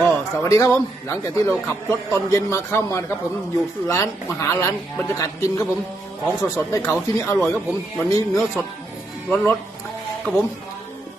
ก็สวัสดีครับผม หลังจากที่เราขับรถตอนเย็นมาเข้ามานะครับ ผมอยู่ร้านมหาร้านบรรยากาศกินครับผม ของสดๆได้เขาที่นี่อร่อยครับผม วันนี้เนื้อสดร้อนๆครับผม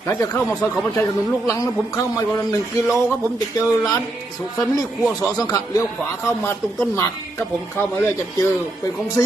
หลังจากเข้ามาซอยเขาบรรชัยถนนลูกลังนะผมเข้ามาประมาณหนึ่งกิโลครับผมจะเจอร้านสุแฟมิลี่ครัวสอสังขะเลี้ยวขวาเข้ามาตรงต้นหมากครับผมเข้ามาเรื่อยจะเจอเป็นของซี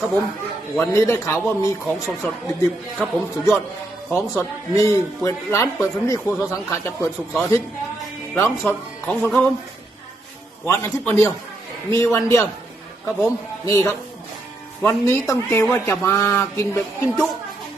ครับผม วันนี้ได้ข่าวว่ามีของสดๆดิบๆครับผมสุดยอด ของสดมีเปิดร้านเปิดแฟมิลี่ครัวสอสังขะจะเปิดศุกเสาร์อาทิตย์ร้านสดของสดครับผมวันอาทิตย์วันเดียว มีวันเดียว ครับผมนี่ครับ วันนี้ตั้งใจว่าจะมากินแบบกินจุ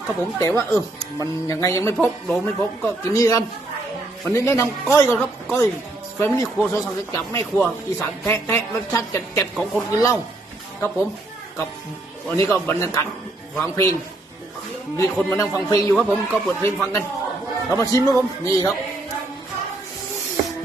ครับผมแต่ว่าเออ มันยังไงยังไม่พบโดไม่พบก็กินนี่กันวันนี้แนะนำก้อยก่อนครับก้อยแฟมิลี่ครัวสสังจับแม่ครัวอีสานแท้ๆรสชาติเจ็ดๆของคนกินเหล้าครับผมกับวันนี้ก็บรรยากาศฟังเพลง มีคนมานั่งฟังเพลงอยู่ครับผมก็เปิดเพลงฟังกัน เรามาชิมครับผมนี่ครับ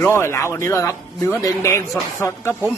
ร้อยแล้ววันนี้แล้วครับเนื้อแดงๆสดๆครับผม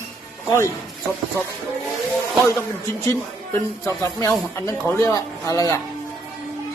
ก้อยสดๆก้อยต้องเป็นชิ้นๆเป็นสับๆแมวอันนั้นเขาเรียกว่าอะไรอะ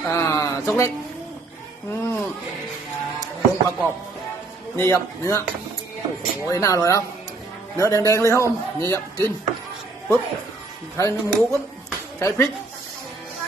อ่าซกเล็กอืมองค์ประกอบนี่ครับเนื้อโอ้โหน่าอร่อยแล้วเนื้อแดงๆเลยครับผมนี่ครับกินปุ๊บใส่หมูก็ใส่พริก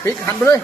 พริกหั่นไปเลย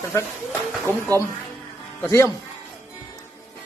เป็นๆกลมๆกระเทียม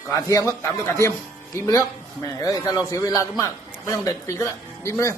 กระเทียมก็ตามด้วยกระเทียมกินไปแล้วแม่เอ้ยถ้าเราเสียเวลาก็มากไม่ต้องเด็ดปีกก็ได้กินไปเลย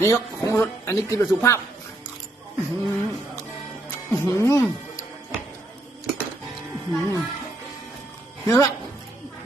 นี่ครับของสดอันนี้กินแบบสุภาพเนื้อหืออื้อหือเนี่ยแหละ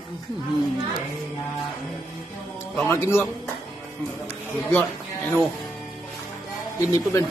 อื้อหือลองมากินดูสุดยอดเมนูกินนี่ก็เป็น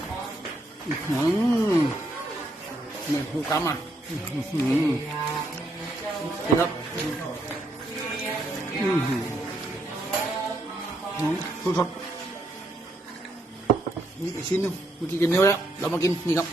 นี่หูกำอะนี่ครับอืมหืมอืมสดสดนี่อีกชิ้นนึงเมื่อกี้กินเนื้อแล้ว เรามากินนี่ครับ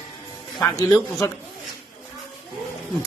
ฝากกินเลือสดๆอืม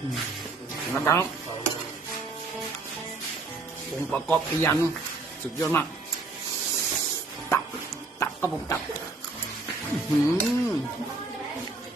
อืมนะครับองค์ประกอบอีกอย่างนึงสุดยอดมากตับ ตับก็ผมตับอื้อหือ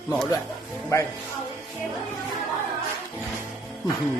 หน่อด้วยใบอื้อหือ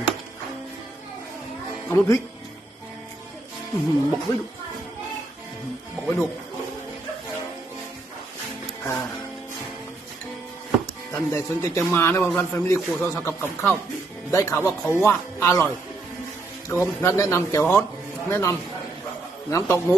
เอาไปพริกอื้อหือบอกไว้ดูอื้อหือบอกไว้ดูอ่าท่านใดสนใจจะมานะวันรันแฟมิลี่ครัวซอสกับกับข้าวได้ข่าวว่าเขาว่าอร่อยครับผมนั้นแนะนำแจ่วฮอตแนะนำน้ำตกหมู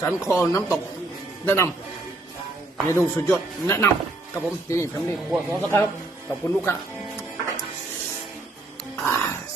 สันคอน้ำตก แนะนำเมนูสุดยอดแนะนำครับผมที่นี่ทำนี่ครัวสอสครับขอบคุณลูกค้า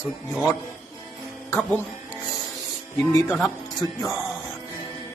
สุดยอด ครับผมยินดีต้อนรับ สุดยอด